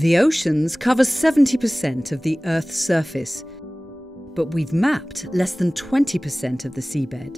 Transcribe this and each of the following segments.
The oceans cover 70% of the Earth's surface, but we've mapped less than 20% of the seabed.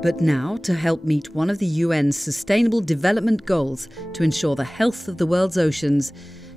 But now, to help meet one of the UN's Sustainable Development Goals to ensure the health of the world's oceans,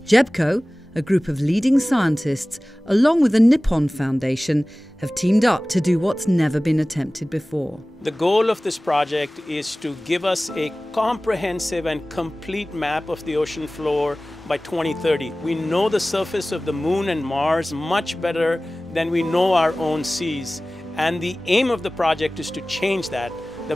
GEBCO, a group of leading scientists, along with the Nippon Foundation, have teamed up to do what's never been attempted before. The goal of this project is to give us a comprehensive and complete map of the ocean floor by 2030. We know the surface of the moon and Mars much better than we know our own seas. And the aim of the project is to change that. The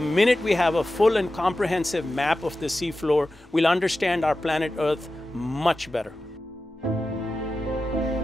minute we have a full and comprehensive map of the seafloor, we'll understand our planet Earth much better.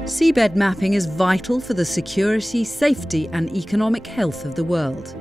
Seabed mapping is vital for the security, safety, and economic health of the world.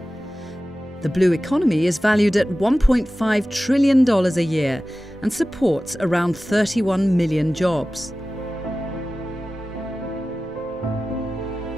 The blue economy is valued at $1.5 trillion a year and supports around 31 million jobs.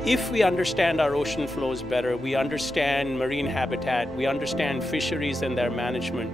If we understand our ocean flows better, we understand marine habitat, we understand fisheries and their management,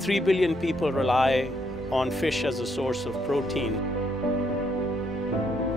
3 billion people rely on fish as a source of protein.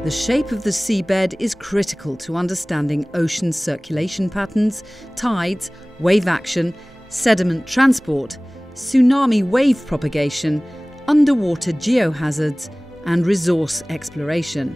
The shape of the seabed is critical to understanding ocean circulation patterns, tides, wave action, sediment transport, tsunami wave propagation, underwater geohazards, and resource exploration.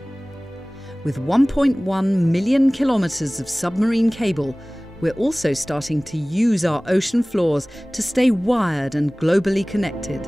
With 1.1 million kilometres of submarine cable, we're also starting to use our ocean floors to stay wired and globally connected.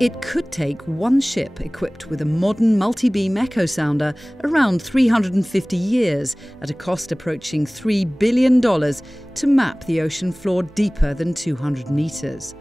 It could take one ship equipped with a modern multi beam echo sounder around 350 years at a cost approaching $3 billion to map the ocean floor deeper than 200 metres.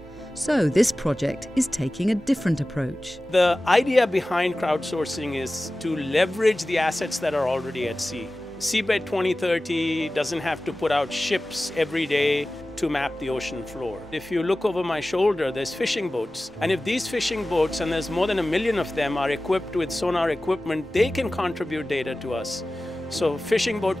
So, this project is taking a different approach. The idea behind crowdsourcing is to leverage the assets that are already at sea. Seabed 2030 doesn't have to put out ships every day to map the ocean floor. If you look over my shoulder, there's fishing boats. And if these fishing boats, and there's more than a million of them, are equipped with sonar equipment, they can contribute data to us. So fishing boat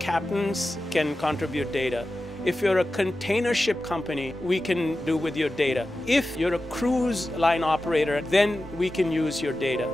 captains can contribute data. If you're a container ship company, we can do with your data. If you're a cruise line operator, then we can use your data.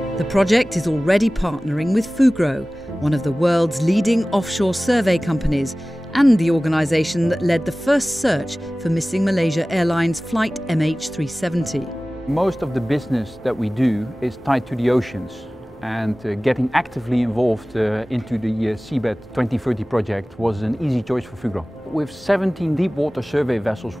The project is already partnering with Fugro, one of the world's leading offshore survey companies, and the organisation that led the first search for missing Malaysia Airlines flight MH370. Most of the business that we do is tied to the oceans and uh, getting actively involved uh, into the uh, Seabed 2030 project was an easy choice for Fugro. With 17 deep water survey vessels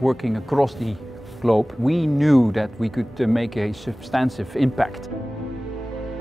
working across the globe, we knew that we could uh, make a substantive impact.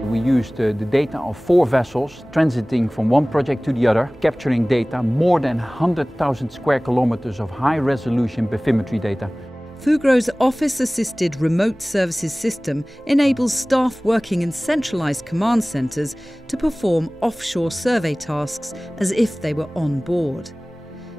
We used uh, the data of four vessels transiting from one project to the other, capturing data more than 100,000 square kilometers of high resolution bathymetry data. Fugro's office assisted remote services system enables staff working in centralised command centres to perform offshore survey tasks as if they were on board.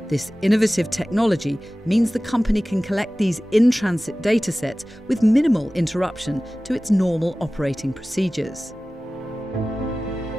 This innovative technology means the company can collect these in transit datasets with minimal interruption to its normal operating procedures.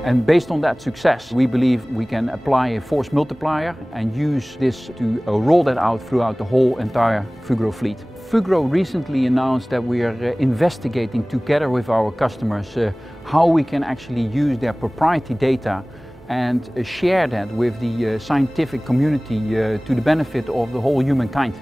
And based on that success, we believe we can apply a force multiplier and use this to uh, roll that out throughout the whole entire Fugro fleet. Fugro recently announced that we are uh, investigating together with our customers uh, how we can actually use their proprietary data and uh, share that with the uh, scientific community uh, to the benefit of the whole humankind.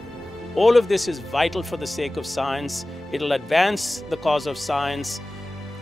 All of this is vital for the sake of science. It'll advance the cause of science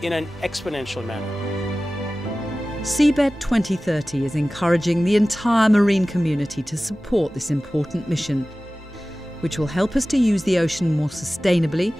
in an exponential manner. Seabed 2030 is encouraging the entire marine community to support this important mission, which will help us to use the ocean more sustainably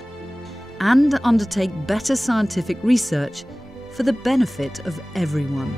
and undertake better scientific research for the benefit of everyone.